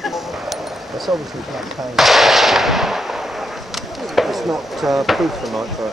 That's obviously black paint. It's not uh, proof for nitro.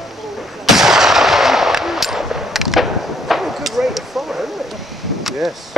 A good rate of fire, isn't it? Yes.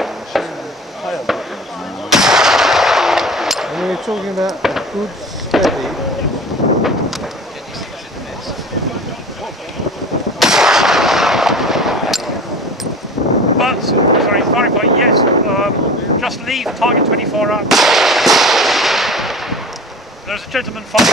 And we were talking about a good steady But, sorry, firing point, yes. Um, just leave target 24 up. There's a gentleman firing.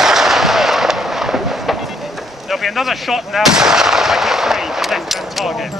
There'll be another shot now, 23, the left-hand target.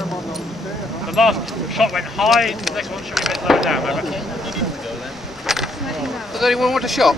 The last shot went high, the next one should be a bit lower down, over. Does anyone want a shot?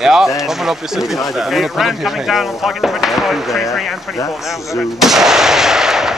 Ja, kommer upp i Okay, Ram coming down on target 25, 23 and 24 now. That's over. Zoom.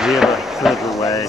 Nearer, further away.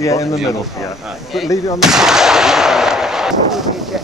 Yeah, in the middle. Yeah. But leave it on the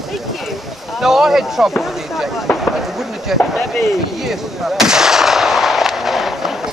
Thank you. No, I had trouble with the ejector. I wouldn't eject for years.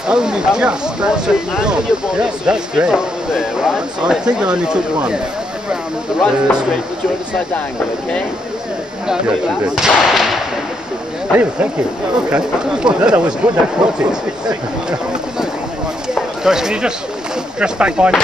Only just, that's it. Yeah, that's great. I think I only took one. The right foot straight, put your other side angle, okay? Hey, thank you. Okay. No, that was good. I caught it. Joyce, can you just dress back by me?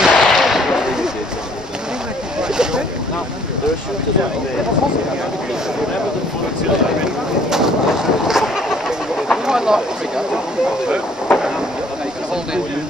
You.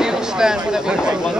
Kneel, stand, whatever you want.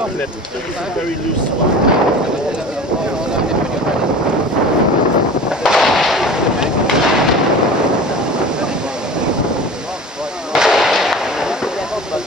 Very loose one.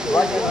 The.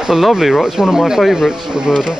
It's a lovely, right? It's one of my favourites, the Werder.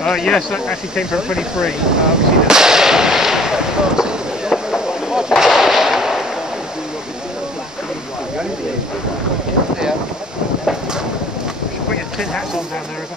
Uh, yes, that actually came from 23. Uh, we see that. Yeah. Put your tin hats on down there, River.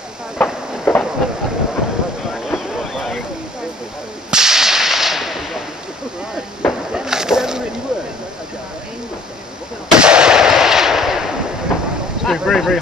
It's going very, very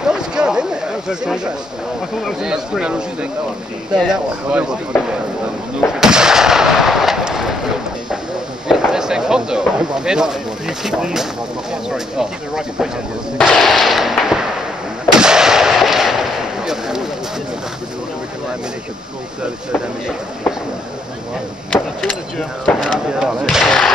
That was good, isn't it? That was okay. I thought that was in the spring. No, that one. Bäst en kondo. You keep the, sorry, you keep the rifle pointed.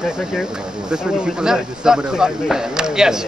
Okay, thank you. Yes.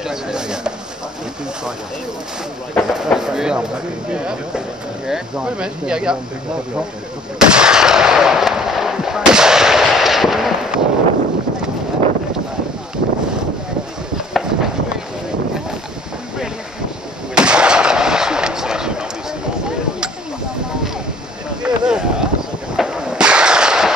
Yeah. Wait a minute. Yeah, yeah. It's best if you... If you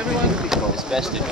get caught, let me hold it.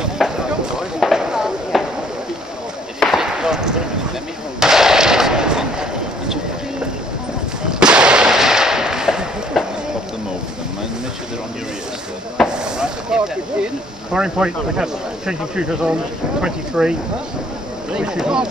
Pop them over them and make sure they're on your ears. Alright? Firing point, we're just changing shooters on 23. We're shooting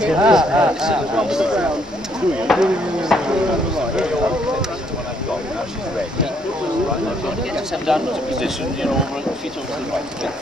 Get yourself down into position, you know, over, feet over the right a bit.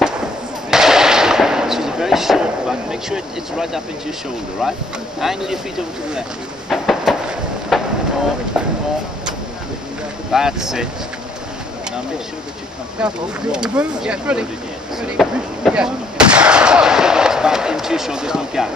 She's a very short one. Make sure it- it's right up into your shoulder, right? Angle your feet over to the left. More, more. That's it. Now make sure that you come Careful. Yeah, ready. Ready. Yeah. it's back into your shoulder, there's no gap.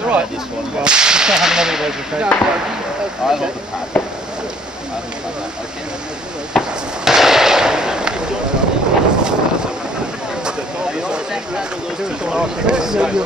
All right. This one. Well, just don't have another of those, okay? No, no. I'll hold the pad. I'll hold the pad, okay? There's nothing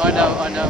I know. I know.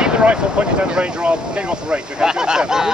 Keep the rifle pointed down the range or I'll get you off the range. Okay, do it yourself. Uh,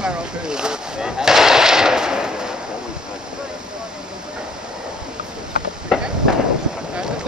let let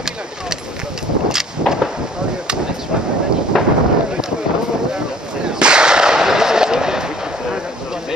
me load it. Take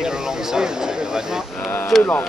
her alongside the trigger, like Too long.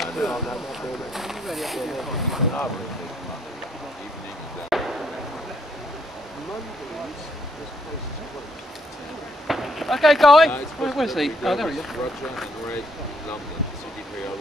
Okay, Guy. Where, where's he? Oh, there he is. Roger and Red, London, CDPO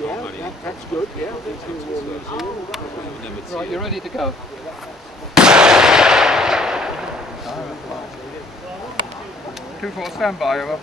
Yeah, that, that's good. Yeah, that's good. Right, you're ready to go. Two four standby, over.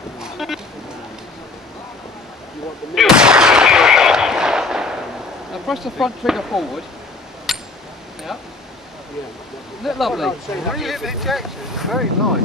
Now press the front trigger forward. Yeah. Isn't it lovely? Very nice.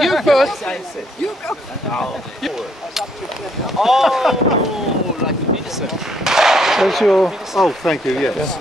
You first. You go. Oh, like a innocent. There's your. Oh, thank you, yes.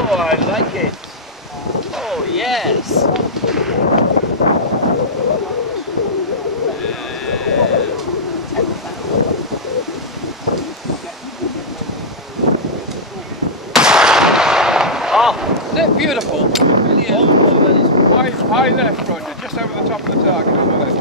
Oh, I like it. Oh, yes. Isn't it beautiful? High, high left, Roger, just over the top of the target on the left.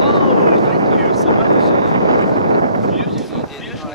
Oh, thank you so much. Beautiful, beautiful.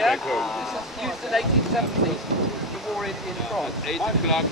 This is used in 1870s. The war in, in France. 8 o'clock.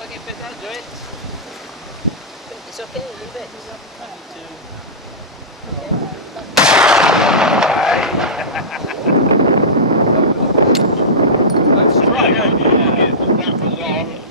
Okay, Peter, do it. It's okay, leave it.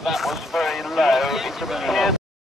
That was very low.